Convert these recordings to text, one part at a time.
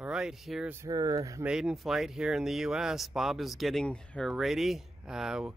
All right, here's her maiden flight here in the U.S. Bob is getting her ready. Uh,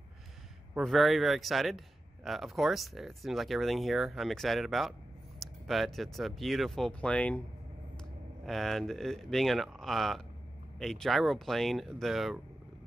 we're very, very excited. Uh, of course, it seems like everything here I'm excited about, but it's a beautiful plane. And it, being an, uh, a gyroplane, the,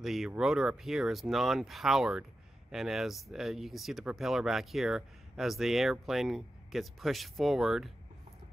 the rotor up here is non-powered. And as uh, you can see the propeller back here, as the airplane gets pushed forward,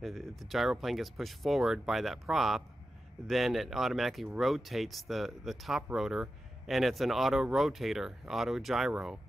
uh, the gyroplane gets pushed forward by that prop, then it automatically rotates the, the top rotor and it's an auto rotator, auto gyro.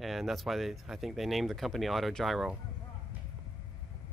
And that's why they, I think they named the company Auto Gyro.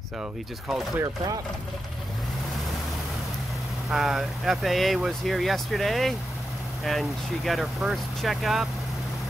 So he just called clear prop. Uh, FAA was here yesterday and she got her first checkup.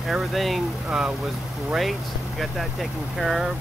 Everything uh, was great, got that taken care of.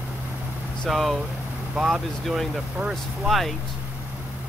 So Bob is doing the first flight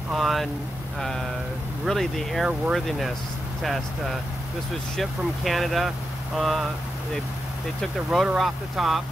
on uh, really the airworthiness test. Uh, this was shipped from Canada. Uh, they, they took the rotor off the top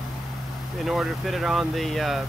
in order to fit it on the, uh,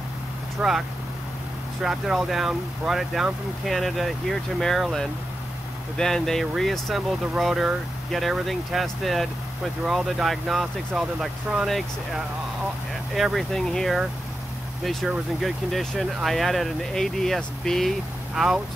the truck, strapped it all down, brought it down from Canada here to Maryland. Then they reassembled the rotor, get everything tested, went through all the diagnostics, all the electronics, uh, everything here, made sure it was in good condition. I added an ADS-B out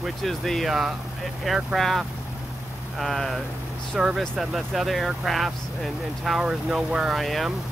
which is the uh, aircraft uh, service that lets other aircrafts and, and, towers know where I am.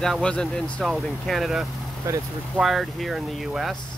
That wasn't installed in Canada, but it's required here in the U.S.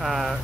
Uh,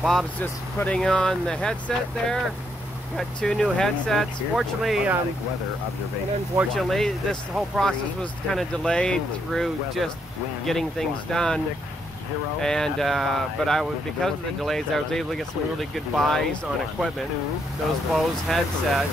Bob's just putting on the headset there. Got two new headsets. Fortunately, um, and unfortunately, this whole process was kind of delayed through just getting things done and uh, but I was because of the delays, I was able to get some really good buys on equipment. Those Bose headset.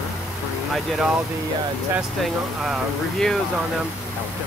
I did all the uh, testing uh, reviews on them.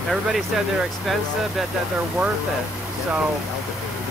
Everybody said they're expensive, but that they're worth it. So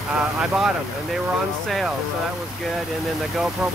uh, I bought them, and they were on sale, so that was good. And then the GoPro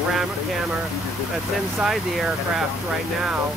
camera that's inside the aircraft right now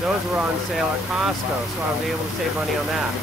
those were on sale at Costco, so I was able to save money on that.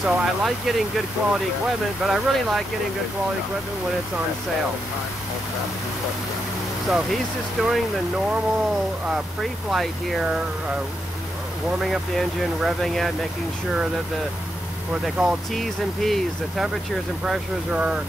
So I like getting good quality equipment, but I really like getting good quality equipment when it's on sale. So he's just doing the normal uh, pre-flight here, uh, warming up the engine, revving it, making sure that the what they call T's and P's, the temperatures and pressures are,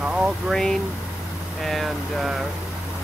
all green, and uh,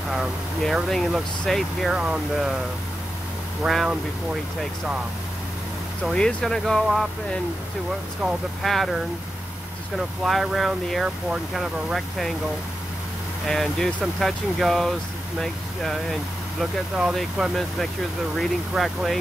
uh everything looks safe here on the ground before he takes off. So he is going to go up into what's called the pattern. Just going to fly around the airport in kind of a rectangle and do some touch and goes, make uh, and look at all the equipment, make sure they're reading correctly.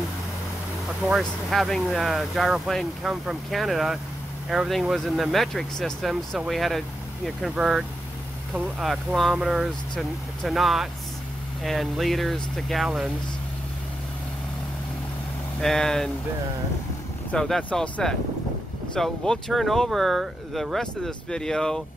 Of course, having the gyroplane come from Canada, everything was in the metric system, so we had to you know, convert kil uh, kilometers to, to knots and liters to gallons and uh, so that's all set. So we'll turn over the rest of this video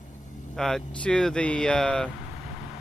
uh, to the uh,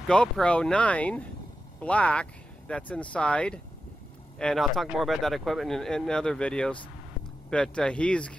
GoPro 9 Black that's inside and I'll talk more about that equipment in, in other videos but uh, he's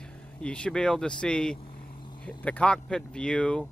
you should be able to see the cockpit view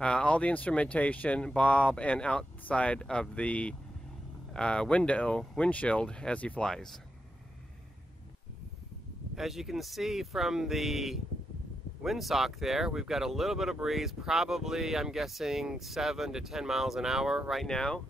uh, all the instrumentation Bob and outside of the uh, window windshield as he flies. As you can see from the windsock there, we've got a little bit of breeze, probably I'm guessing 7 to 10 miles an hour right now.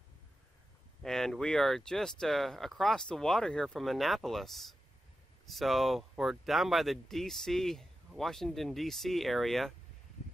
And we are just uh, across the water here from Annapolis. So we're down by the DC, Washington DC area,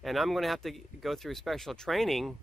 and I'm going to have to go through special training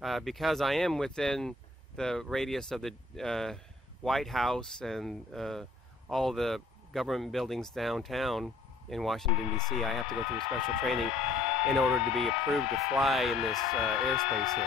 uh, because I am within the radius of the uh, White House and uh, all the government buildings downtown in Washington, D.C., I have to go through special training in order to be approved to fly in this uh, airspace here.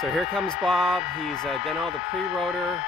So here comes Bob. He's uh, done all the pre-rotor.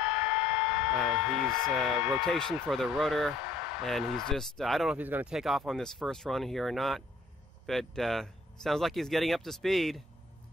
Uh, he's uh, rotation for the rotor, and he's just, I don't know if he's going to take off on this first run here or not, but uh, sounds like he's getting up to speed.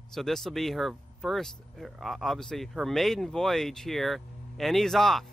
So this will be her first, obviously her maiden voyage here, and he's off.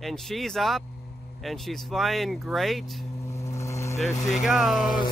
And she's up, and she's flying great. There she goes.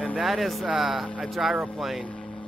And that is uh, a gyroplane.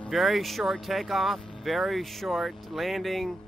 Very short takeoff, very short landing.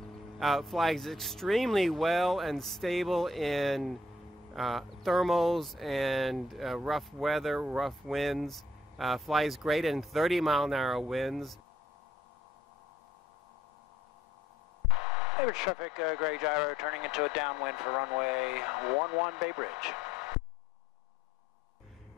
Uh, flies extremely well and stable in uh, thermals and uh, rough weather, rough winds. Uh, flies great in 30 mile an hour winds. Traffic, uh, gray gyro turning into a downwind for runway 11 Bay Bridge.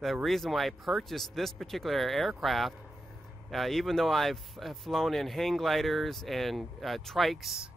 The reason why I purchased this particular aircraft, uh, even though I've flown in hang gliders and uh, trikes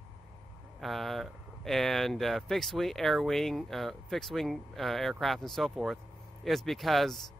uh, and uh, fixed wing air wing, uh, fixed wing aircraft and so forth, is because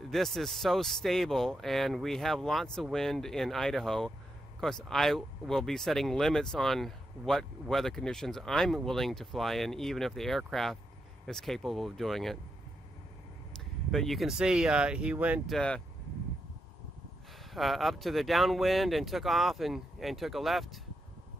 this is so stable and we have lots of wind in Idaho. Of course, I will be setting limits on what weather conditions I'm willing to fly in, even if the aircraft is capable of doing it. But you can see uh, he went uh, uh, up to the downwind and took off and, and took a left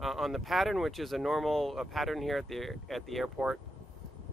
uh, on the pattern, which is a normal pattern here at the, at the airport.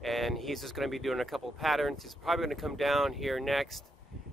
And he's just going to be doing a couple patterns. He's probably going to come down here next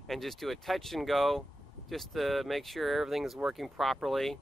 and just do a touch and go just to make sure everything is working properly.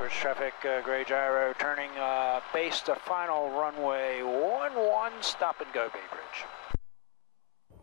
Was traffic, uh, gray gyro, turning uh, base to final runway 1-1, stop and go Bay Bridge.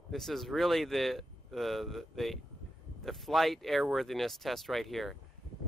This is really the, the, the, the flight airworthiness test right here.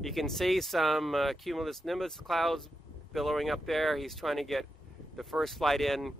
You can see some uh, cumulus nimbus clouds billowing up there. He's trying to get the first flight in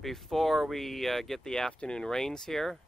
before we uh, get the afternoon rains here.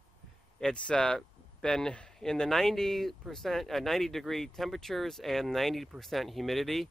It's uh, been in the 90%, uh, 90 degree temperatures and 90% humidity.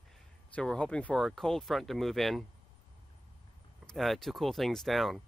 So we're hoping for a cold front to move in uh, to cool things down.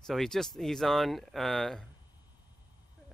So he's just, he's on uh,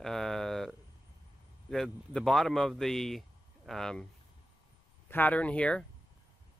uh, the, the bottom of the um, pattern here.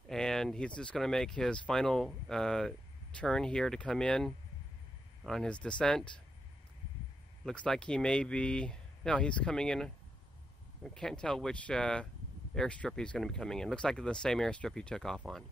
And he's just going to make his final uh, turn here to come in on his descent. Looks like he may be, no, he's coming in. I can't tell which uh, airstrip he's going to be coming in. Looks like the same airstrip he took off on.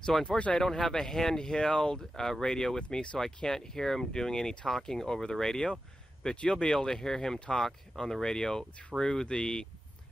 So unfortunately, I don't have a handheld uh, radio with me, so I can't hear him doing any talking over the radio. But you'll be able to hear him talk on the radio through the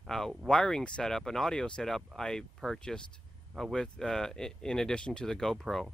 uh, wiring setup, an audio setup I purchased uh, with, uh, in addition to the GoPro.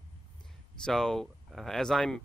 So uh, as I'm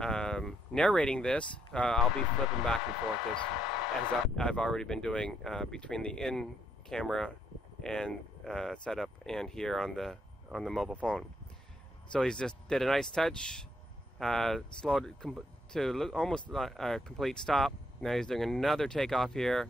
um, narrating this, uh, I'll be flipping back and forth as, as I've already been doing uh, between the in camera and uh, setup and here on the on the mobile phone. So he's just did a nice touch, uh, slowed to look almost a complete stop. Now he's doing another takeoff here.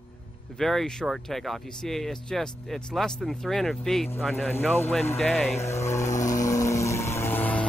Very short takeoff. You see, it's just it's less than 300 feet on a no wind day.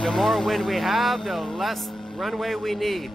The more wind we have, the less runway we need.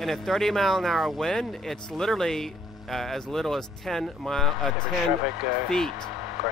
In a 30 mile an hour wind, it's literally uh, as little as 10 mile, uh, 10 traffic, uh, feet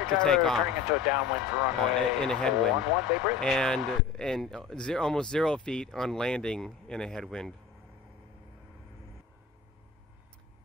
to take off. Turning into a downwind for runway in a headwind, one, one Bay Bridge. and and zero, almost zero feet on landing in a headwind.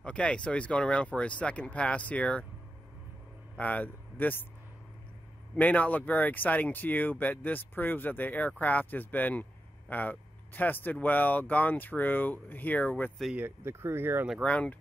Okay, so he's going around for his second pass here. Uh, this may not look very exciting to you, but this proves that the aircraft has been uh, tested well, gone through here with the the crew here on the ground,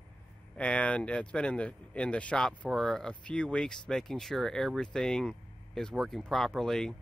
and it's been in the in the shop for a few weeks, making sure everything is working properly.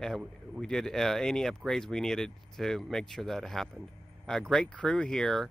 And we did uh, any upgrades we needed to make sure that happened. A great crew here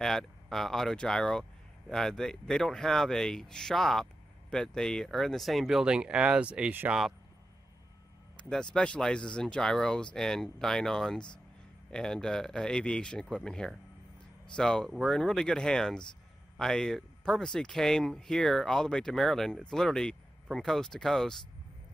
at uh, Autogyro. Uh, they they don't have a shop, but they are in the same building as a shop that specializes in gyros and Dynons and uh, uh, aviation equipment here. So we're in really good hands. I purposely came here all the way to Maryland. It's literally from coast to coast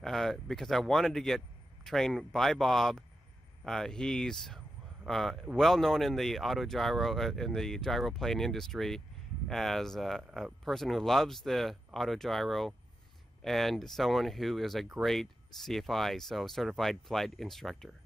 uh, because I wanted to get trained by Bob. Uh, he's uh, well known in the auto gyro uh, in the gyro plane industry as a, a, person who loves the auto gyro and someone who is a great CFI, so certified flight instructor.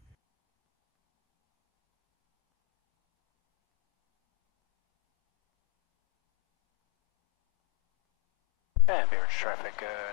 And Beards traffic, uh,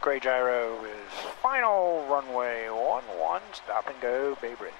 Gray Gyro is final runway 11, stop and go, Bay Bridge.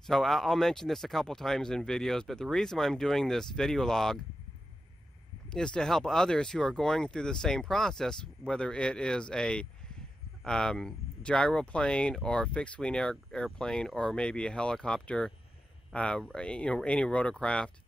So I'll mention this a couple times in videos, but the reason why I'm doing this video log is to help others who are going through the same process, whether it is a um, gyroplane or fixed wing air, airplane or maybe a helicopter, uh, you know, any rotorcraft.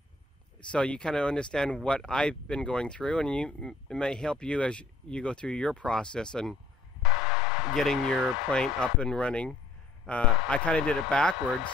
So you kind of understand what I've been going through, and you, it may help you as you go through your process and getting your plane up and running. Uh, I kind of did it backwards,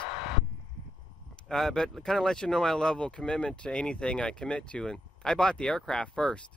uh, but kind of let you know my level of commitment to anything I commit to. And I bought the aircraft first.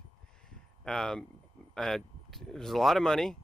Um, uh, it was a lot of money.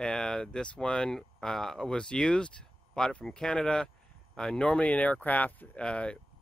Uh, this one uh, was used, bought it from Canada. Uh, normally, an aircraft,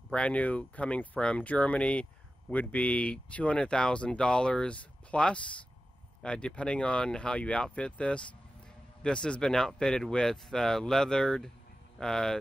brand new, coming from Germany, would be $200,000 plus, uh, depending on how you outfit this. This has been outfitted with uh, leathered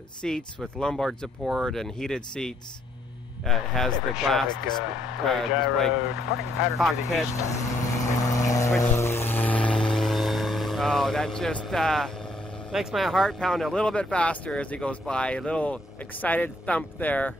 seats with lumbar support and heated seats. it has the glass traffic, dis- uh, gray gyro, departing pattern to the cockpit. Switch. Oh, that just uh, makes my heart pound a little bit faster as he goes by. A little excited thump there.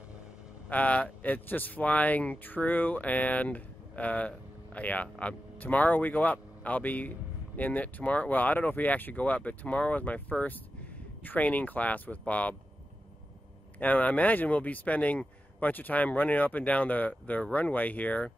Uh, it's just flying true, and uh, yeah, um, tomorrow we go up. I'll be in it tomorrow. Well, I don't know if we actually go up, but tomorrow is my first training class with Bob. And I imagine we'll be spending a bunch of time running up and down the, the runway here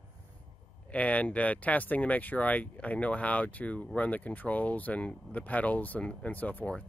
and uh, testing to make sure I, I know how to run the controls and the pedals and, and so forth.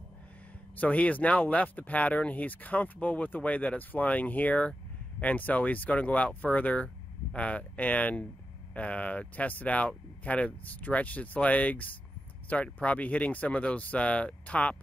So he has now left the pattern. He's comfortable with the way that it's flying here. And so he's going to go out further uh, and uh, test it out, kind of stretch its legs, start probably hitting some of those uh, top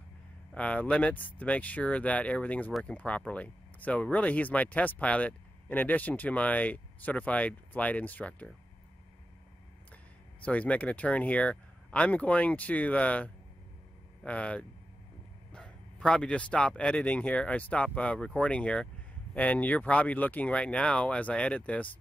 uh, limits to make sure that everything is working properly. So really he's my test pilot in addition to my certified flight instructor. So he's making a turn here. I'm going to uh, uh, probably just stop editing here. I stop recording here, and you're probably looking right now as I edit this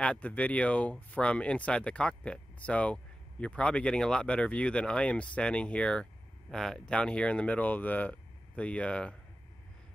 at the video from inside the cockpit. So you're probably getting a lot better view than I am standing here uh, down here in the middle of the the uh,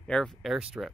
air airstrip.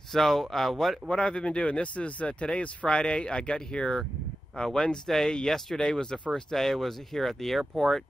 So uh, what what I've been doing? This is uh, today is Friday. I got here uh, Wednesday. Yesterday was the first day I was here at the airport.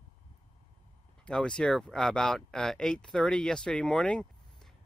I was here about uh, 8:30 yesterday morning.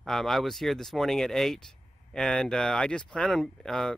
Um, I was here this morning at 8, and uh, I just plan on, uh,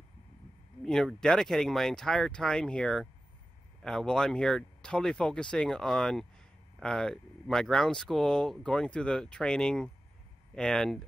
you know, dedicating my entire time here uh, while I'm here, totally focusing on uh, my ground school, going through the training, and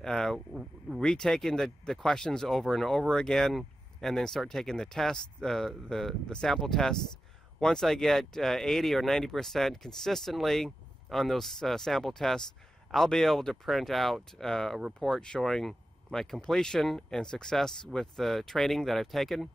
retaking the, the questions over and over again and then start taking the test, uh, the, the sample tests. Once I get uh, 80 or 90% consistently on those uh, sample tests, I'll be able to print out uh, a report showing my completion and success with the training that I've taken.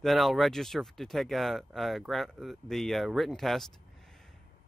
Then I'll register to take a, a the uh, written test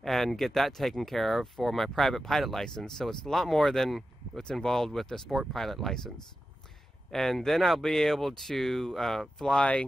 and get that taken care of for my private pilot license. So it's a lot more than what's involved with the sport pilot license and then I'll be able to uh, fly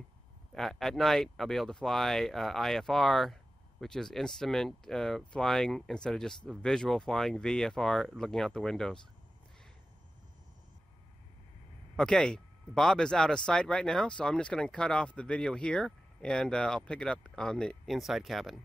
uh, at night. I'll be able to fly uh, IFR, which is instrument uh, flying instead of just visual flying VFR, looking out the windows. Okay, Bob is out of sight right now, so I'm just going to cut off the video here, and uh, I'll pick it up on the inside cabin.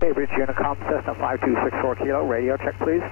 Hey, Bridge Unicom, Cessna 5264 Kilo, radio check please.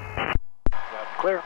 Clear.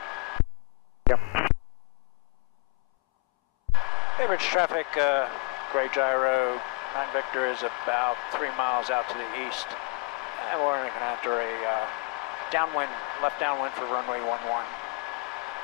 Yep. Average traffic, uh, Gray Gyro, 9 Victor is about three miles out to the east. And we're going after a uh, downwind, left downwind for runway 11,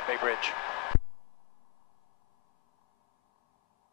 Bay Bridge.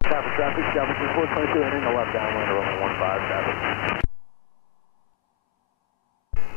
Traffic, traffic, traffic, 422 entering the left downwind, runway 15, traffic.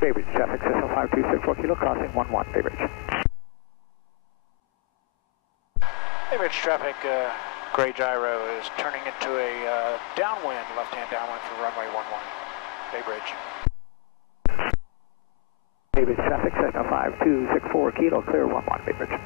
Bay Bridge, traffic, Cessna 5264 Kilo, crossing 11, Bay Bridge. Bay Bridge traffic, uh, Gray Gyro is turning into a uh, downwind, left-hand downwind for runway 11, Bay Bridge. Bay Bridge traffic, Cessna 5264 Kilo, clear 11, Bay Bridge.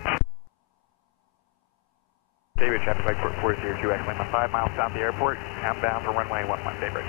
Bay Bridge traffic, like 402 X-Lane 5 miles south of the airport, outbound for runway 11, Bay Bridge.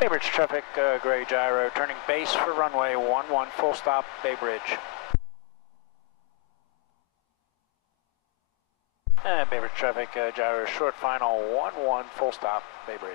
Bay Bridge traffic, uh, Gray Gyro, turning base for runway 11, full stop, Bay Bridge. And Bay Bridge traffic, uh, gyro short final 1-1, full stop, Bay Bridge.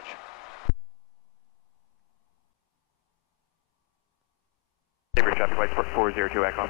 Bay Bridge traffic, light 402 Echo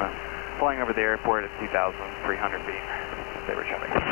Flying over the airport at 2,300 feet. Bay Bridge traffic.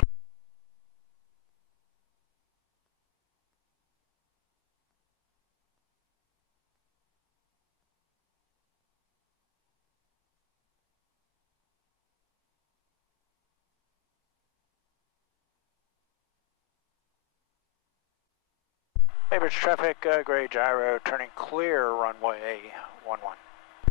Bay Bridge traffic, uh, gray gyro, turning clear, runway 11.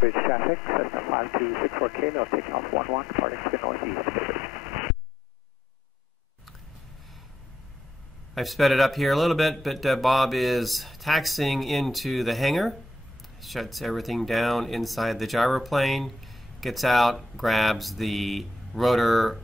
Bridge traffic, Cessna 5264 Kilo, taking off 11, departing to the northeast. I've sped it up here a little bit, but uh, Bob is taxiing into the hangar, shuts everything down inside the gyroplane, gets out, grabs the rotor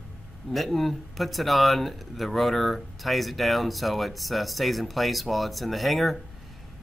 mitten, puts it on the rotor, ties it down so it uh, stays in place while it's in the hangar,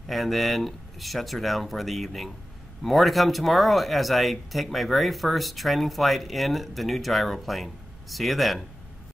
and then shuts her down for the evening. More to come tomorrow as I take my very first training flight in the new gyroplane. See you then.